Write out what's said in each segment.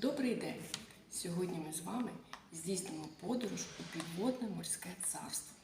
Добрий день! Сьогодні ми з вами здійснимо подорож у підводне морське царство.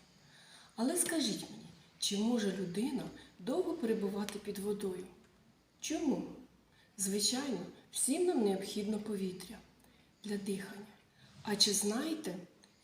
Але скажіть мені, чи може людина довго перебувати під водою? Чому? Звичайно, всім нам необхідно повітря для дихання. А чи знаєте,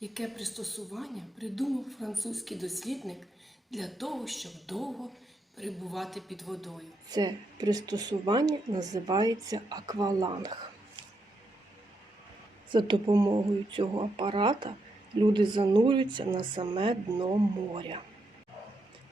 яке пристосування придумав французький дослідник для того, щоб довго перебувати під водою? Це пристосування називається акваланг. За допомогою цього апарата люди занурюються на саме дно моря.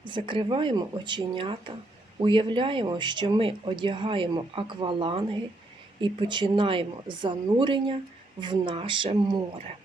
Закриваємо оченята, уявляємо, що ми одягаємо акваланги і починаємо занурення в наше море.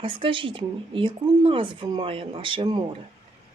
А скажіть мені, яку назву має наше море?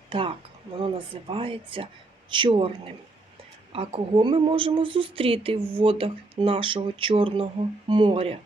Так, воно називається Чорним. А кого ми можемо зустріти в водах нашого Чорного моря?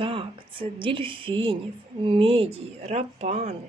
Так, це дельфінів, мідії, рапани,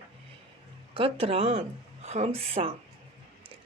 катран, хамса.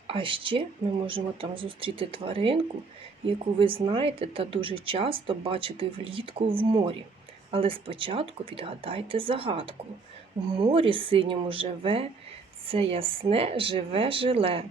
А ще ми можемо там зустріти тваринку, яку ви знаєте та дуже часто бачите влітку в морі. Але спочатку відгадайте загадку. В морі синьому живе, це ясне живе жиле.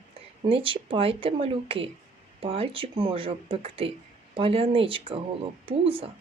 Не чіпайте малюки, пальчик може обпекти. Паляничка голопуза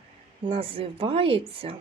називається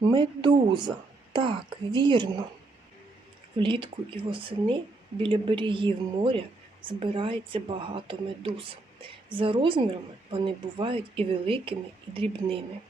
медуза. Так, вірно. Влітку і восени біля берегів моря збирається багато медуз. За розмірами вони бувають і великими, і дрібними.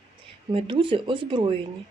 Медузи озброєні.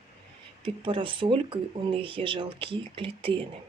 Під парасолькою у них є жалкі клітини.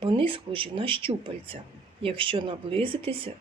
Вони схожі на щупальця. Якщо наблизитися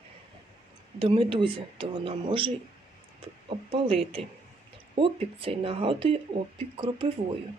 до медузи, то вона може обпалити. Опік цей нагадує опік кропивою.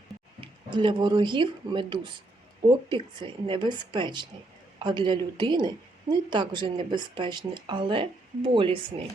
Для ворогів медуз опік цей небезпечний, а для людини не так вже небезпечний, але болісний.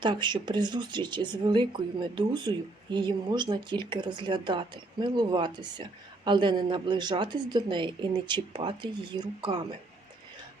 Так що при зустрічі з великою медузою її можна тільки розглядати, милуватися, але не наближатись до неї і не чіпати її руками.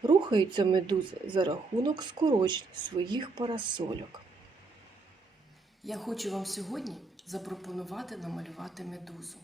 Рухаються медузи за рахунок скорочень своїх парасольок. Я хочу вам сьогодні запропонувати намалювати медузу.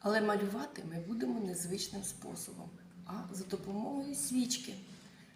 Але малювати ми будемо незвичним способом, а за допомогою свічки.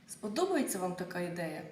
Сподобається вам така ідея?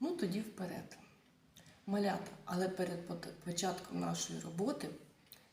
Ну тоді вперед. Малята, але перед початком нашої роботи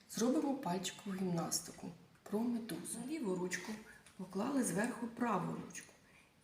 зробимо пальчикову гімнастику про медузу. Ліву ручку поклали зверху праву ручку.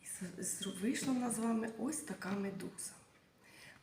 І вийшла в нас з вами ось така медуза.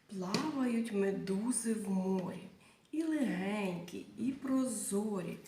Плавають медузи в морі, і легенькі, і прозорі.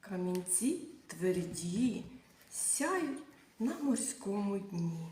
Камінці тверді, сяють на морському дні.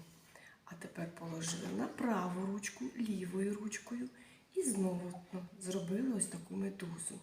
А тепер положили на праву ручку лівою ручкою і знову зробили ось таку медузу.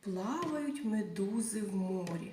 Плавають медузи в морі.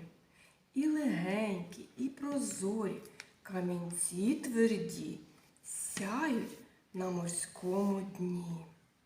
І легенькі, і прозорі, камінці тверді, сяють на морському дні.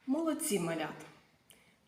Молодці малята!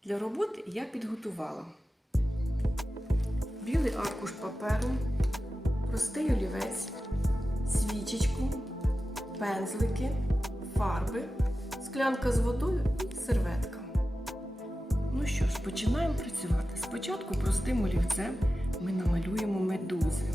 Для роботи я підготувала білий аркуш паперу, простий олівець, свічечку, пензлики, фарби, склянка з водою і серветка. Ну що ж, починаємо працювати. Спочатку простим олівцем ми намалюємо медузи.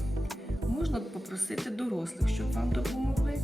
Можна попросити дорослих, щоб вам допомогли,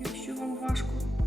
якщо вам важко.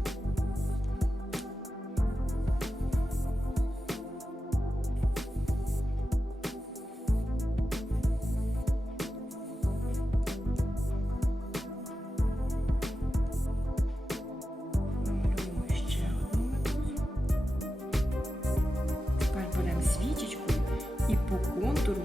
По контуру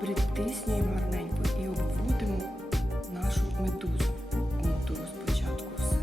притиснюємо гарненько і обводимо нашу медузу. Контуру спочатку все.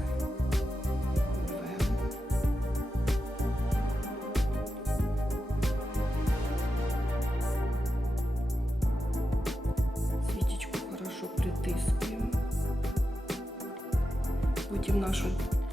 Обвели. Свічечку хорошо притискуємо. Потім нашу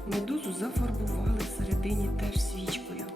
медузу зафарбували всередині теж свічкою.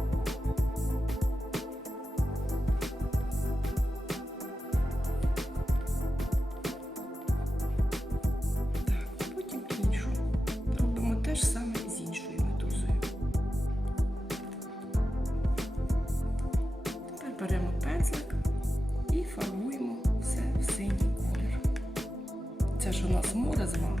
У нас море з вами.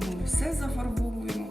Тому ми все зафарбовуємо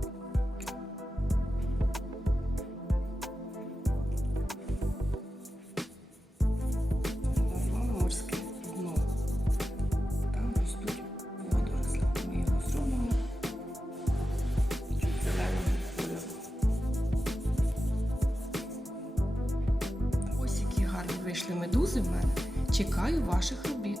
медузи в мене. Чекаю ваших робіт.